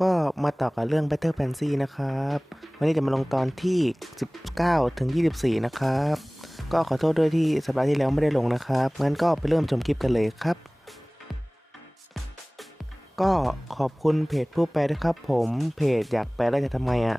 ก็มาต่อกับเรื่อง Battle Fantasy นะครับ วันนี้จะมาลงตอนที่ 19 ถึง 24 นะครับ ก็ขอโทษด้วยที่สัปดาห์ที่แล้วไม่ได้ลงนะครับ งั้นก็ไปเริ่มชมคลิปกันเลยครับ ก็ขอบคุณเพจผู้แปลด้วยครับผมเพจอยากแปลแล้จะทำไมอะ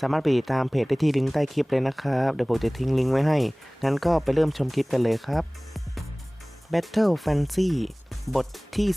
สามารถไปติดตามเพจได้ที่ลิงก์ใต้คลิปเลยนะครับ เดี๋ยวผมจะทิ้งลิงก์ไว้ให้ งั้นก็ไปเริ่มชมคลิปกันเลยครับ Battle Fantasy บทที่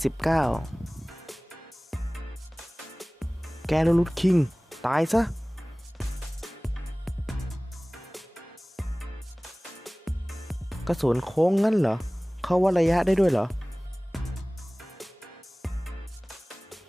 19 แกลลุดคิง ตายซะ กระสุนโค้งงั้นเหรอ เขาว่าระยะได้ด้วยเหรอ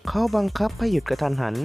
เขาบังคับให้หยุดกระทันหัน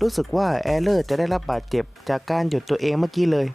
รู้สึกว่าแอร์เลอร์จะได้รับบาดเจ็บจากการหยุดตัวเองเมื่อกี้เลย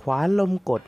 ขวานลมกด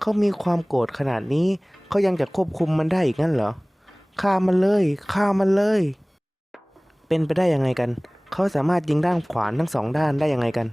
เขามีความโกรธขนาดนี้ เขายังจะควบคุมมันได้อีกงั้นเหรอ ฆ่ามันเลยฆ่ามันเลย เป็นไปได้ยังไงกัน เขาสามารถยิงด้านขวานทั้งสองด้านได้ยังไงกัน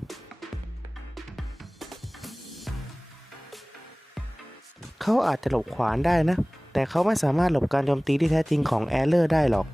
เขาอาจจะหลบขวานได้นะ แต่เขาไม่สามารถหลบการโจมตีที่แท้จริงของแอรเลอร์ได้หรอก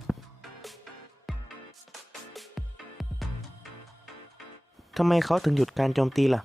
ทำไมเขาถึงหยุดการโจมตีล่ะ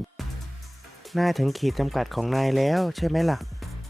นายถึงขีดจำกัดของนายแล้วใช่ไหมล่ะ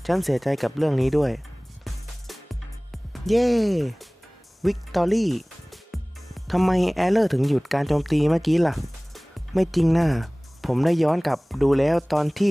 ฉันเสียใจกับเรื่องนี้ด้วย เย้วิกตอรี่ทำไมแอร์เลอร์ถึงหยุดการโจมตีเมื่อกี้ล่ะ ไม่จริงนะ่าผมได้ย้อนกลับดูแล้วตอนที่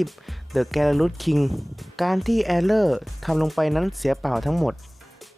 เดอะแกลลุดคิงการที่แอร์เลอร์ทำลงไปนั้นเสียเปล่าทั้งหมด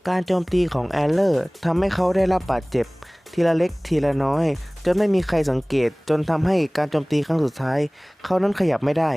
การโจมตีของแอร์เลอร์ทำให้เขาได้รับบาดเจ็บ ทีละเล็กทีละน้อย จนไม่มีใครสังเกตจนทำให้การโจมตีครั้งสุดท้าย เขานั้นขยับไม่ได้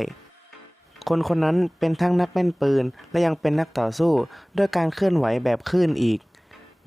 คนคนนั้นเป็นทั้งนักแม่นปืน และยังเป็นนักต่อสู้ ด้วยการเคลื่อนไหวแบบคลื่นอีก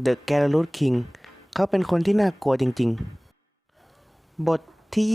The g a l l u d King เขาเป็นคนที่น่ากลัวจริง ๆ บทที่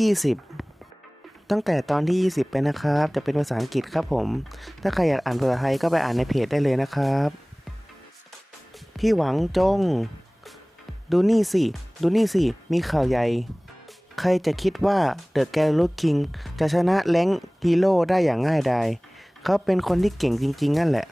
20 ตั้งแต่ตอนที่ 20 ไปนะครับ จะเป็นภาษาอังกฤษครับผม ถ้าใครอยากอ่านภาษาไทยก็ไปอ่านในเพจได้เลยนะครับ พี่หวังจง ดูนี่สิ ดูนี่สิ มีข่าวใหญ่ ใครจะคิดว่า The g a l l u d King จะชนะแรงฮีโร่ได้อย่างง่ายดาย เขาเป็นคนที่เก่งจริง ๆ นั่นแหละ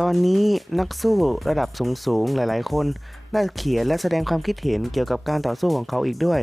ตอนนี้นักสู้ระดับสูง ๆ หลายๆ คนได้เขียนและแสดงความคิดเห็นเกี่ยวกับการต่อสู้ของเขาอีกด้วย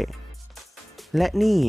และนี่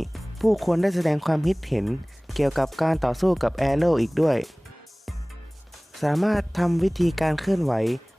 ผู้คนได้แสดงความคิดเห็นเกี่ยวกับการต่อสู้กับแอโร่อีกด้วย สามารถทำวิธีการเคลื่อนไหว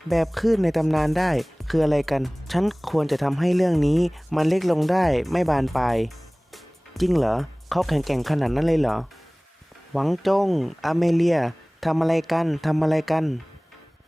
แบบคลื่นในตำนานได้ คืออะไรกัน ฉันควรจะทำให้เรื่องนี้ มันเล็กลงได้ไม่บานปลาย จริงเหรอ เขาแข็งแกร่งขนาดนั้นเลยเหรอ หวังจง อเมเลียทำอะไรกันทำอะไรกัน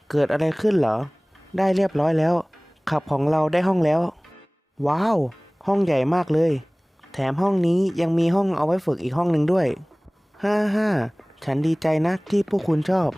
เกิดอะไรขึ้นเหรอ ได้เรียบร้อยแล้ว ขับของเราได้ห้องแล้ว ว้าว ห้องใหญ่มากเลย แถมห้องนี้ยังมีห้องเอาไว้ฝึกอีกห้องหนึ่งด้วย ฮ่าฮ่าฉันดีใจนะที่พวกคุณชอบ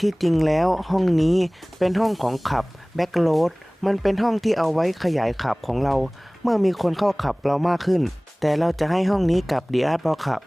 ที่จริงแล้วห้องนี้เป็นห้องของขับแบ็กโ o ดมันเป็นห้องที่เอาไว้ขยายขับของเรา เมื่อมีคนเข้าขับเรามากขึ้น แต่เราจะให้ห้องนี้กับดีอาร์ตบอขับ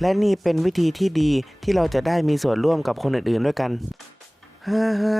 และนี่เป็นวิธีที่ดีที่เราจะได้มีส่วนร่วมกับคนอื่นๆด้วยกันฮ่าฮ่า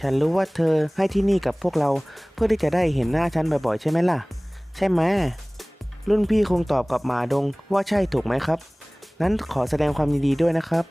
ฉันรู้ว่าเธอให้ที่นี่กับพวกเรา เพื่อที่จะได้เห็นหน้าฉันบ่อยๆ ใช่ไหมล่ะ ใช่ไหมรุ่นพี่คงตอบกับหมาดงว่าใช่ถูกไหมครับ นั้นขอแสดงความยินดีด้วยนะครับ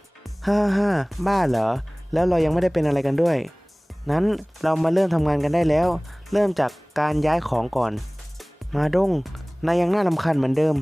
ฮ่าฮ่าบ้าเหรอ แล้วเรายังไม่ได้เป็นอะไรกันด้วย นั้นเรามาเริ่มทำงานกันได้แล้ว เริ่มจากการย้ายของก่อน มาดงนายยังน่ารำคาญเหมือนเดิม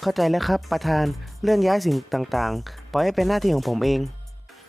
เข้าใจแล้วครับประธานเรื่องย้ายสิ่งต่างๆ ปล่อยให้เป็นหน้าที่ของผมเอง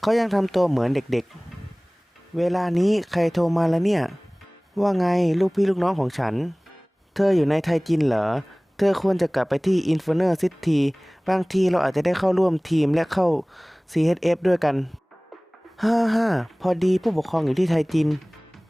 เขายังทำตัวเหมือนเด็กๆ เวลานี้ใครโทรมาแล้วเนี่ย ว่าไงลูกพี่ลูกน้องของฉัน เธออยู่ในไทยจินเหรอ เธอควรจะกลับไปที่ Inferno City บางทีเราอาจจะได้เข้าร่วมทีมและเข้า CHF ด้วยกัน ฮ่าฮ่าพอดีผู้ปกครองอยู่ที่ไทยจิน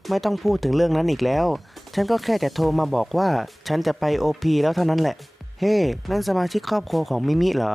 ไม่ต้องพูดถึงเรื่องนั้นอีกแล้ว ฉันก็แค่จะโทรมาบอกว่า ฉันจะไป OP แล้วเท่านั้นแหละ เฮ้นั่นสมาชิกครอบครัวของมิมิเหรอ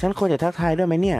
ฉันควรจะทักทายด้วยไหมเนี่ย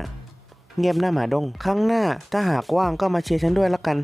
เงียบหน้าหมาดง ครั้งหน้าถ้าหากว่างก็มาเชียร์ฉันด้วยละกัน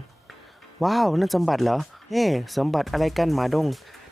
ว้าว นั่นสมบัติเหรอ เฮ้สมบัติอะไรกันหมาดง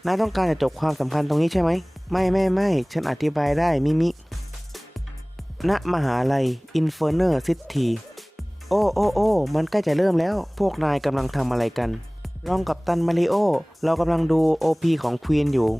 นายต้องการจะจบความสัมพันธ์ตรงนี้ใช่ไหม ไม่ไม่ไม่ ฉันอธิบายได้มิมิ ณ มหาลัยอินเฟอร์เนอร์ซิตี้ โอ้โอ้โอ้มันใกล้จะเริ่มแล้ว พวกนายกำลังทำอะไรกัน รองกับตันมาริโอ เรากำลังดู OP ของควีนอยู่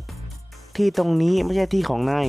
ที่ตรงนี้ไม่ใช่ที่ของนาย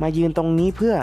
มายืนตรงนี้เพื่อ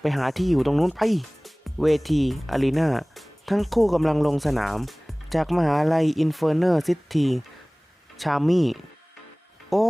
ไปหาที่อยู่ตรงนู้นไป เวทีอารีนาทั้งคู่กำลังลงสนาม จากมหาลัยอินเฟอร์เนอร์ซิตี้ชามี่ โอ้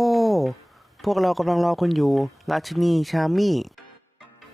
พวกเรากำลังรอคุณอยู่ ราชินีชามี่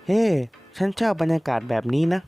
เฮ้ ฉันชอบบรรยากาศแบบนี้นะ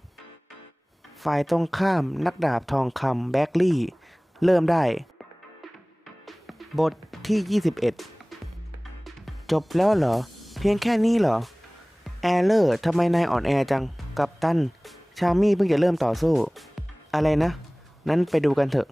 ฝ่ายตรงข้ามนักดาบทองคำแบ็กลี่ เริ่มได้ บทที่ 21 จบแล้วเหรอ เพียงแค่นี้เหรอ แอร์เลอร์ทำไมนายอ่อนแอจัง กับตัน ชามี่เพิ่งจะเริ่มต่อสู้ อะไรนะ นั้นไปดูกันเถอะ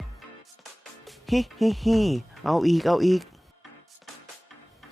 ฮิฮิฮิเอาอีกเอาอีก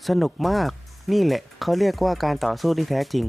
สนุกมาก นี่แหละเขาเรียกว่าการต่อสู้ที่แท้จริง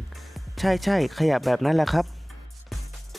ใช่ใช่ขยับแบบนั้นแหละครับ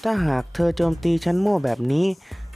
ถ้าหากเธอโจมตีฉันมั่วแบบนี้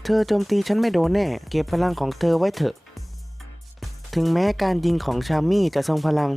เธอโจมตีฉันไม่โดนแน่ เก็บพลังของเธอไว้เถอะ ถึงแม้การยิงของชามี่จะทรงพลัง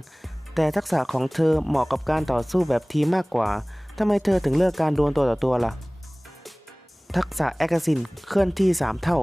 แต่ทักษะของเธอเหมาะกับการต่อสู้แบบทีมากกว่าทำไมเธอถึงเลือกการดวลตัวต่อตัวล่ะ ทักษะแอคซินเคลื่อนที่ 3 เท่า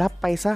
รับไปซะ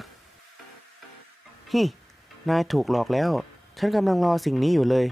ฮิ นายถูกหลอกแล้ว ฉันกำลังรอสิ่งนี้อยู่เลย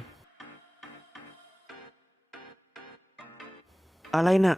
อะไรนะ่ะ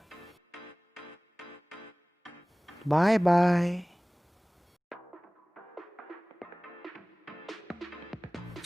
บายบาย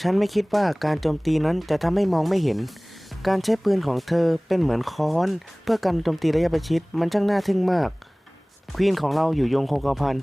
ฉันไม่คิดว่าการโจมตีนั้นจะทำให้มองไม่เห็น การใช้ปืนของเธอเป็นเหมือนค้อน เพื่อการโจมตีระยะประชิดมันช่างน่าทึ่งมาก ควีนของเราอยู่ยงคงกระพัน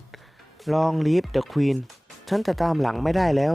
ลองลีฟเดอะควีนฉันจะตามหลังไม่ได้แล้ว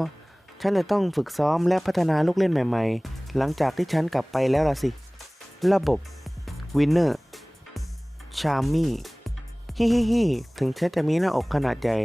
ฉันจะต้องฝึกซ้อมและพัฒนาลูกเล่นใหม่ ๆ หลังจากที่ฉันกลับไปแล้วล่ะสิ ระบบ วินเนอร์ ชามี่ฮิฮิฮิถึงฉันจะมีหน้าอกขนาดใหญ่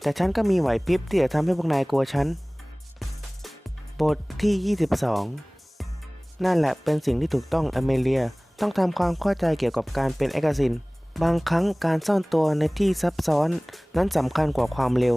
แต่ฉันก็มีไหวพริบที่จะทำให้พวกนายกลัวฉัน บทที่ 22 นั่นแหละเป็นสิ่งที่ถูกต้องอเมเลีย ต้องทำความเข้าใจเกี่ยวกับการเป็นแอคซิน บางครั้งการซ่อนตัวในที่ซับซ้อนนั้นสำคัญกว่าความเร็ว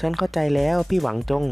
ฉันเข้าใจแล้วพี่หวังจง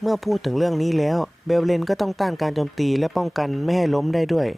เมื่อพูดถึงเรื่องนี้แล้ว เบลเลนก็ต้องต้านการโจมตีและป้องกันไม่ให้ล้มได้ด้วย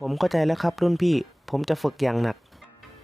ผมเข้าใจแล้วครับรุ่นพี่ ผมจะฝึกอย่างหนัก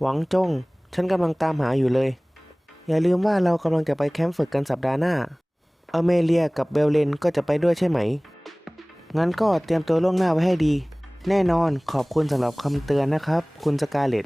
หวังจง ฉันกำลังตามหาอยู่เลย อย่าลืมว่าเรากำลังจะไปแคมป์ฝึกกันสัปดาห์หน้า อเมเลียกับเบลเลนก็จะไปด้วยใช่ไหม งั้นก็เตรียมตัวล่วงหน้าไว้ให้ดี แน่นอนขอบคุณสำหรับคำเตือนนะครับ คุณสกาเลต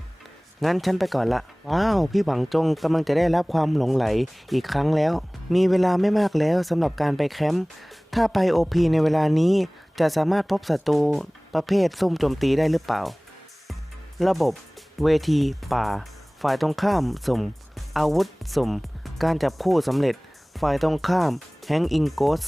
งั้นฉันไปก่อนละ ว้าว พี่หวังจงกำลังจะได้รับความหลงไหลอีกครั้งแล้ว มีเวลาไม่มากแล้วสำหรับการไปแคมป์ ถ้าไป OP ในเวลานี้จะสามารถพบศัตรู ประเภทซุ่มโจมตีได้หรือเปล่า ระบบ เวทีป่า ฝ่ายตรงข้ามสุ่ม อาวุธสุ่ม การจับคู่สำเร็จ ฝ่ายตรงข้ามแฮงอิงโกส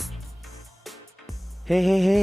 เฮ้เฮ้เฮ้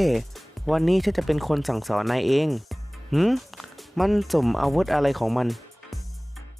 วันนี้ฉันจะเป็นคนสั่งสอนนายเองหืมมันสุ่มอาวุธอะไรของมัน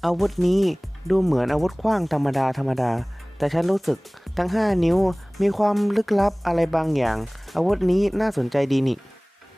อาวุธนี้ดูเหมือนอาวุธขว้างธรรมดาธรรมดา แต่ฉันรู้สึกทั้ง 5 นิ้วมีความลึกลับอะไรบางอย่าง อาวุธนี้น่าสนใจดีนี่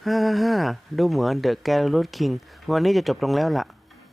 ฮ่าฮ่าดูเหมือนเดอะแกลรูดคิงวันนี้จะจบลงแล้วล่ะ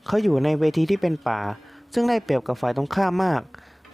เขาอยู่ในเวทีที่เป็นป่า ซึ่งได้เปรียบกับฝ่ายตรงข้ามมาก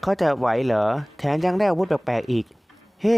เขาจะไหวเหรอ แถมยังได้อาวุธแปลกๆอีก เฮ้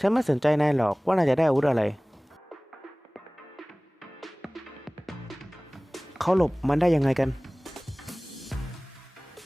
ฉันไม่สนใจนายหรอกว่านายจะได้อาวุธอะไร เขาหลบมันได้ยังไงกัน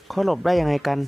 เขาหลบได้ยังไงกัน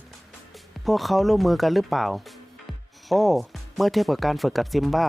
พวกเขาร่วมมือกันหรือเปล่า โอ้ เมื่อเทียบกับการฝึกกับซิมบ้า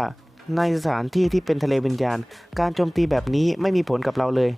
ในสถานที่ที่เป็นทะเลวิญญาณ การโจมตีแบบนี้ไม่มีผลกับเราเลย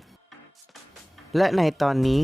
และในตอนนี้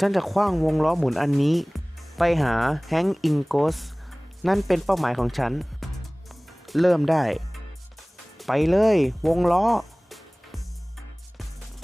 ฉันจะคว้างวงล้อหมุนอันนี้ ไปหาแฮงอิงโกสนั่นเป็นเป้าหมายของฉัน เริ่มได้ ไปเลย วงล้อ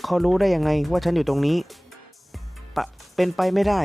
เขารู้ได้ยังไงว่าฉันอยู่ตรงนี้ปะเป็นไปไม่ได้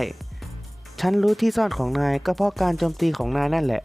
ฉันรู้ที่ซ่อนของนายก็เพราะการโจมตีของนายนั่นแหละ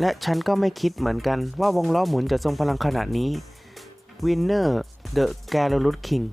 และฉันก็ไม่คิดเหมือนกันว่าวงล้อหมุนจะทรงพลังขนาดนี้ Winner The g a l l u s King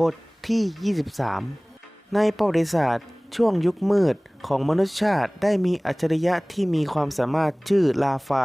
บทที่ 23 ในประวัติศาสตร์ช่วงยุคมืดของมนุษยชาติได้มีอัจฉริยะที่มีความสามารถชื่อลาฟา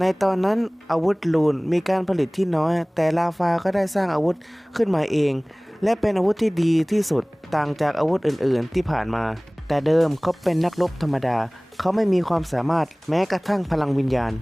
ในตอนนั้นอาวุธลูนมีการผลิตที่น้อย แต่ลาฟาก็ได้สร้างอาวุธขึ้นมาเอง และเป็นอาวุธที่ดีที่สุดต่างจากอาวุธอื่น ๆ ที่ผ่านมา แต่เดิมเขาเป็นนักรบธรรมดา เขาไม่มีความสามารถแม้กระทั่งพลังวิญญาณ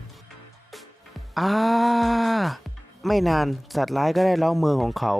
อ้าไม่นานสัตว์ร้ายก็ได้เล้าเมืองของเขา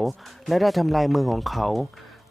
และได้ทำลายเมืองของเขา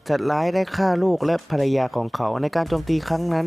สัตว์ร้ายได้ฆ่าลูกและภรรยาของเขาในการโจมตีครั้งนั้น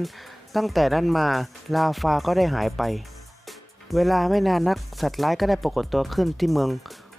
ตั้งแต่นั้นมาลาฟาก็ได้หายไป เวลาไม่นานนักสัตว์ร้ายก็ได้ปรากฏตัวขึ้นที่เมือง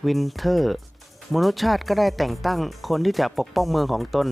วินเทอร์ มนุษยชาติก็ได้แต่งตั้งคนที่จะปกป้องเมืองของตน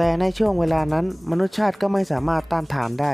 แต่ในช่วงเวลานั้นมนุษยชาติก็ไม่สามารถต้านทานได้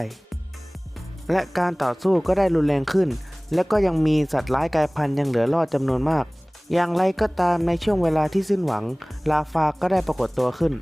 และการต่อสู้ก็ได้รุนแรงขึ้น และก็ยังมีสัตว์ร้ายกลายพันธุ์ยังเหลือรอดจำนวนมาก อย่างไรก็ตามในช่วงเวลาที่สิ้นหวัง ลาฟาก็ได้ปรากฏตัวขึ้น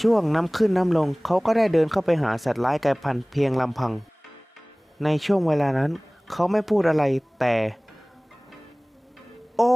ช่วงน้ำขึ้นน้ำลงเขาก็ได้เดินเข้าไปหาสัตว์ร้ายกลายพันธุ์เพียงลำพัง ในช่วงเวลานั้น เขาไม่พูดอะไรแต่ โอ้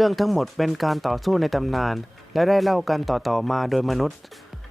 เรื่องทั้งหมดเป็นการต่อสู้ในตำนาน และได้เล่ากันต่อๆมาโดยมนุษย์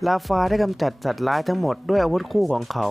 ลาฟาได้กำจัดสัตว์ร้ายทั้งหมดด้วยอาวุธคู่ของเขา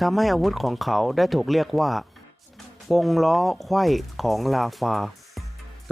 ทำให้อาวุธของเขาได้ถูกเรียกว่าวงล้อไขว้ของลาฟา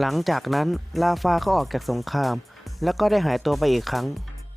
หลังจากนั้นลาฟาก็ออกจากสงคราม แล้วก็ได้หายตัวไปอีกครั้ง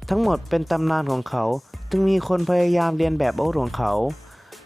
ทั้งหมดเป็นตำนานของเขาจึงมีคนพยายามเรียนแบบอาวุธของเขา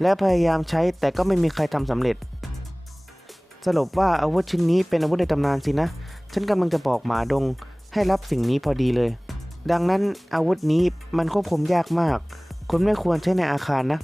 และพยายามใช้แต่ก็ไม่มีใครทำสำเร็จ สรุปว่าอาวุธชิ้นนี้เป็นอาวุธในตำนานสินะ ฉันกำลังจะบอกหมาดงให้รับสิ่งนี้พอดีเลย ดังนั้นอาวุธนี้มันควบคุมยากมาก คุณไม่ควรใช้ในอาคารนะ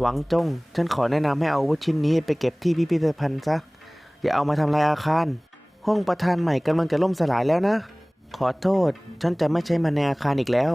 หวังจง ฉันขอแนะนำให้เอาอาวุธชิ้นนี้ไปเก็บที่พิพิธภัณฑ์ซะ อย่าเอามาทำลายอาคาร ห้องประธานใหม่กำลังจะล่มสลายแล้วนะ ขอโทษ ฉันจะไม่ใช้มันในอาคารอีกแล้ว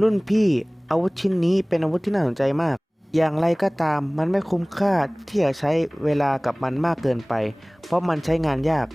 รุ่นพี่อาวุธชิ้นนี้เป็นอาวุธที่น่าสนใจมาก อย่างไรก็ตามมันไม่คุ้มค่าที่จะใช้เวลากับมันมากเกินไป เพราะมันใช้งานยาก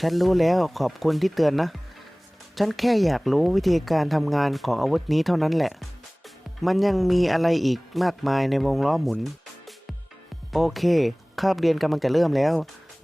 ฉันรู้แล้วขอบคุณที่เตือนนะ ฉันแค่อยากรู้วิธีการทำงานของอาวุธนี้เท่านั้นแหละ มันยังมีอะไรอีกมากมายในวงล้อหมุน โอเค คาบเรียนกำลังจะเริ่มแล้ว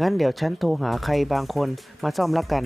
งั้นเดี๋ยวฉันโทรหาใครบางคนมาซ่อมละกัน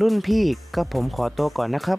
รุ่นพี่ก็ผมขอตัวก่อนนะครับ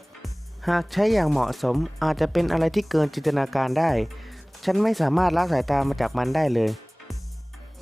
หากใช้อย่างเหมาะสมอาจจะเป็นอะไรที่เกินจินตนาการได้ ฉันไม่สามารถละสายตามาจากมันได้เลย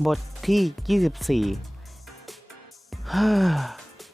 บทที่ 24ฮ่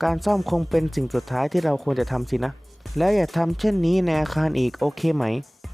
การซ่อมคงเป็นสิ่งสุดท้ายที่เราควรจะทำสินะ แล้วอย่าทำเช่นนี้ในอาคารอีกโอเคไหม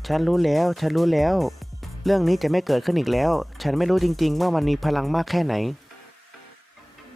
ฉันรู้แล้ว ฉันรู้แล้ว เรื่องนี้จะไม่เกิดขึ้นอีกแล้ว ฉันไม่รู้จริง ๆ ว่ามันมีพลังมากแค่ไหน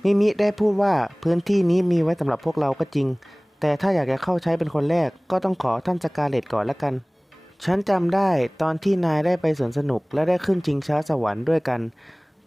มิมิได้พูดว่าพื้นที่นี้มีไว้สำหรับพวกเราก็จริง แต่ถ้าอยากจะเข้าใช้เป็นคนแรก ก็ต้องขอท่านสกาเลตก่อนละกัน ฉันจำได้ตอนที่นายได้ไปสวนสนุกและได้ขึ้นชิงช้าสวรรค์ด้วยกัน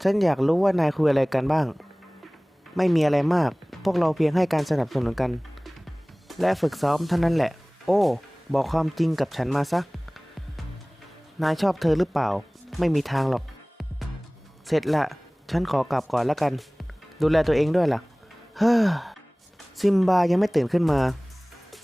ฉันอยากรู้ว่านายคุยอะไรกันบ้าง ไม่มีอะไรมาก พวกเราเพียงให้การสนับสนุนกัน และฝึกซ้อมเท่านั้นแหละ โอ้ บอกความจริงกับฉันมาซะ นายชอบเธอหรือเปล่า ไม่มีทางหรอก เสร็จละ ฉันขอกลับก่อนละกัน ดูแลตัวเองด้วยล่ะ เฮ้อ ซิมบายังไม่ตื่นขึ้นมา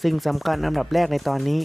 สิ่งสำคัญอันดับแรกในตอนนี้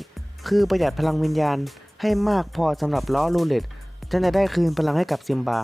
คือประหยัดพลังวิญญาณให้มากพอสำหรับล้อลูเลตฉันจะได้คืนพลังให้กับซิมบา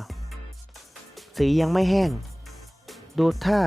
สียังไม่แห้ง ดูท่า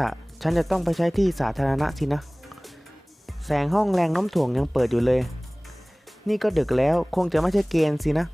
ฉันจะต้องไปใช้ที่สาธารณะสินะ แสงห้องแรงน้มถ่วงยังเปิดอยู่เลย นี่ก็ดึกแล้วคงจะไม่ใช่เกณฑ์สินะ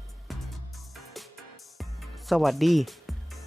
สวัสดี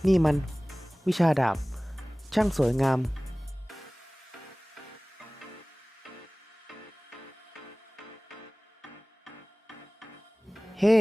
นี่มัน วิชาดาบ ช่างสวยงาม เฮ้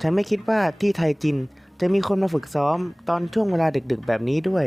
ฉันไม่คิดว่าที่ไทยจิน จะมีคนมาฝึกซ้อมตอนช่วงเวลาดึกๆ แบบนี้ด้วย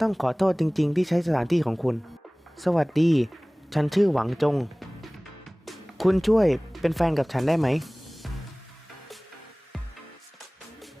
ต้องขอโทษจริง ๆ ที่ใช้สถานที่ของคุณ สวัสดี ฉันชื่อหวังจง คุณช่วยเป็นแฟนกับฉันได้ไหม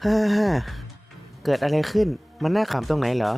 ฮ่าฮ่าเกิดอะไรขึ้น มันน่าขำตรงไหนเหรอ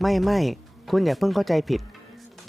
ไม่ไม่ คุณอย่าเพิ่งเข้าใจผิด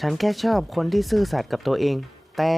ฉันแค่ชอบคนที่ซื่อสัตย์กับตัวเอง แต่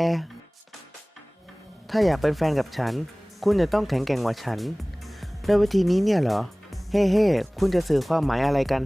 ถ้าอยากเป็นแฟนกับฉัน คุณจะต้องแข็งแกร่งกว่าฉัน ด้วยวิธีนี้เนี่ยเหรอ เฮ้เฮ้คุณจะสื่อความหมายอะไรกัน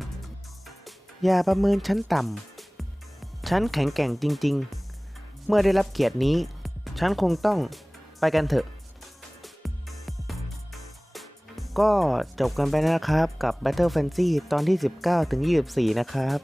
อย่าประเมินฉันต่ำ ฉันแข็งแกร่งจริง ๆ เมื่อได้รับเกียรตินี้ ฉันคงต้องไปกันเถอะ ก็จบกันไปแล้วนะครับกับ Battle Fantasy ตอนที่ 19 ถึง 24 นะครับ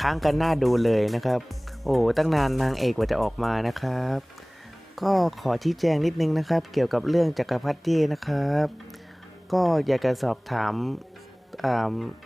ค้างกันหน้าดูเลยนะครับ โอ้ ตั้งนานนางเอกกว่าจะออกมานะครับ ก็ขอชี้แจงนิดนึงนะครับ เกี่ยวกับเรื่องจักรพรรดินะครับ ก็อยากจะสอบถาม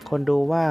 คนดูว่า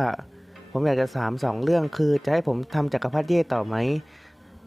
ผมอยากจะถามสองเรื่องคือจะให้ผมทำจักรพรรดิต่อไหม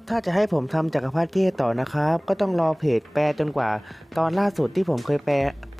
ถ้าจะให้ผมทำจักรพรรดิต่อนะครับ ก็ต้องรอเพจแปลจนกว่า ตอนล่าสุดที่ผมเคยแปล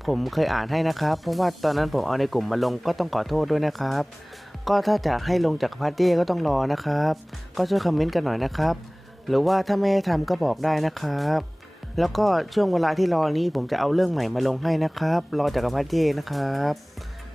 ผมเคยอ่านให้นะครับ เพราะว่าตอนนั้นผมเอาในกลุ่มมาลงก็ต้องขอโทษด้วยนะครับ ก็ถ้าจะให้ลงจักรพรรดิก็ต้องรอนะครับ ก็ช่วยคอมเมนต์กันหน่อยนะครับ หรือว่าถ้าไม่ให้ทำก็บอกได้นะครับ แล้วก็ช่วงเวลาที่รอนี้ผมจะเอาเรื่องใหม่มาลงให้นะครับ รอจากรพัฒเจนะครับ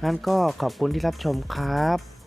งั้นก็ขอบคุณที่รับชมครับ